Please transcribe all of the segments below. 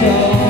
go.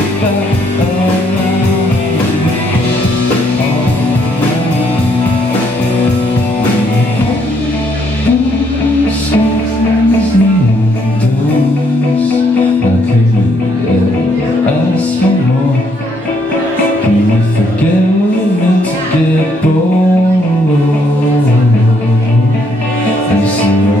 you.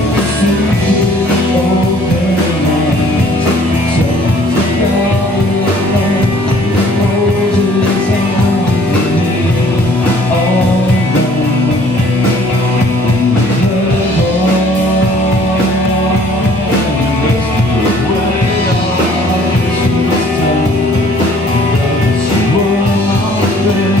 you.